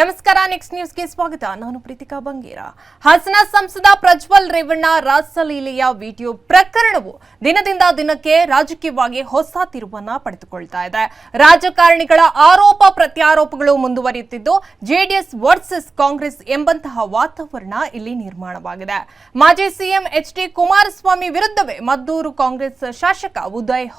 ನಮಸ್ಕಾರ ನೆಕ್ಸ್ಟ್ ನ್ಯೂಸ್ಗೆ ಸ್ವಾಗತ. ನಾನು ಪ್ರೀತಿಕಾ ಬಂಗೇರ. ಹಾಸನ ಸಂಸದ ಪ್ರಜ್ವಲ್ ರೇವಣ್ಣ ರಾಸಲೀಲೆಯ ವಿಡಿಯೋ ಪ್ರಕರಣವು ದಿನದಿಂದ ದಿನಕ್ಕೆ ರಾಜಕೀಯವಾಗಿ ಹೊಸ ತಿರುವನ್ನ ಪಡೆದುಕೊಳ್ತಾ ಇದೆ. ರಾಜಕಾರಣಿಗಳ ಆರೋಪ ಪ್ರತ್ಯಾರೋಪಗಳು ಮುಂದುವರಿಯುತ್ತಿದ್ದು, ಜೆಡಿಎಸ್ ವರ್ಸಸ್ ಕಾಂಗ್ರೆಸ್ ಎಂಬಂತಹ ವಾತಾವರಣ ಇಲ್ಲಿ ನಿರ್ಮಾಣವಾಗಿದೆ. ಮಾಜಿ ಸಿಎಂ ಎಚ್ ಡಿ ಕುಮಾರಸ್ವಾಮಿ ವಿರುದ್ಧವೇ ಮದ್ದೂರು ಕಾಂಗ್ರೆಸ್ ಶಾಸಕ ಉದಯ್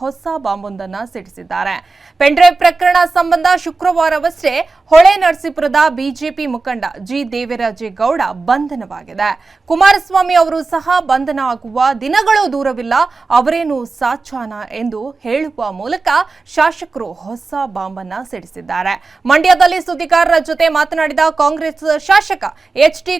ಹೊಸ ಬಾಂಬೊಂದನ್ನು ಸಿಡಿಸಿದ್ದಾರೆ. ಪೆಂಡ್ರೈವ್ ಪ್ರಕರಣ ಸಂಬಂಧ ಶುಕ್ರವಾರವಷ್ಟೇ ಹೊಳೆ ನರಸೀಪುರದ ಬಿಜೆಪಿ ಮುಖಂಡ ಜಿ ದೇವರಾಜೇಗೌಡ ಬಂಧನವಾಗಿದೆ. ಕುಮಾರಸ್ವಾಮಿ ಅವರು ಸಹ ಬಂಧನ ಆಗುವ ದಿನಗಳು ದೂರವಿಲ್ಲ. ಅವರೇನು ಸಾಚಾನ ಎಂದು ಹೇಳುವ ಮೂಲಕ ಶಾಸಕರು ಹೊಸ ಬಾಂಬನ್ನ ಸಿಡಿಸಿದ್ದಾರೆ. ಮಂಡ್ಯದಲ್ಲಿ ಸುದ್ದಿಗಾರರ ಜೊತೆ ಮಾತನಾಡಿದ ಕಾಂಗ್ರೆಸ್ ಶಾಸಕ ಎಚ್ ಡಿ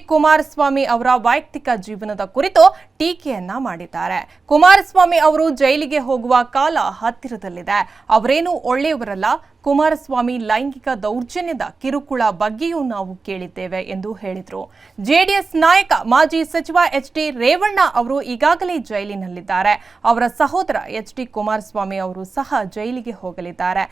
ಕುಮಾರಸ್ವಾಮಿ ಅವರ ವೈಯಕ್ತಿಕ ಜೀವನದ ಕುರಿತು ಟೀಕೆಯನ್ನ ಮಾಡಿದ್ದಾರೆ. ಕುಮಾರಸ್ವಾಮಿ ಅವರು ಜೈಲಿಗೆ ಹೋಗುವ ಕಾಲ ಹತ್ತಿರದಲ್ಲಿದೆ. ಅವರೇನು ಒಳ್ಳೆಯವರಲ್ಲ ಕುಮಾರಸ್ವಾಮಿ ಲೈಂಗಿಕ ದೌರ್ಜನ್ಯದ ಕಿರುಕುಳ ಬಗ್ಗೆಯೂ ನಾವು ಕೇಳಿದ್ದೇವೆ ಎಂದು ಹೇಳಿದರು. ಜೆಡಿಎಸ್ ನಾಯಕ ಮಾಜಿ ಸಚಿವ ಎಚ್ ಡಿ ರೇವಣ್ಣ ಅವರು ಈಗಾಗಲೇ ಜೈಲಿನಲ್ಲಿದ್ದಾರೆ. ಅವರ ಸಹೋದರ ಎಚ್ ಡಿ ಕುಮಾರಸ್ವಾಮಿ ಅವರು ಸಹ ಜೈಲಿಗೆ ಹೋಗಲಿದ್ದಾರೆ.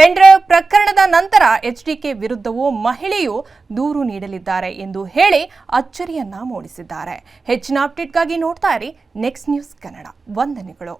ಪೆಂಡ್ರೈವ್ ಪ್ರಕರಣದ ನಂತರ ಎಚ್ ಡಿಕೆ ವಿರುದ್ಧವೂ ಮಹಿಳೆಯು ದೂರು ನೀಡಲಿದ್ದಾರೆ ಎಂದು ಹೇಳಿ ಅಚ್ಚರಿಯನ್ನ ಮೂಡಿಸಿದ್ದಾರೆ. ಹೆಚ್ಚಿನ ಅಪ್ಡೇಟ್ಗಾಗಿ ನೋಡ್ತಾ ಇರಿ. Next news Kannada. ವಂದನೆಗಳು.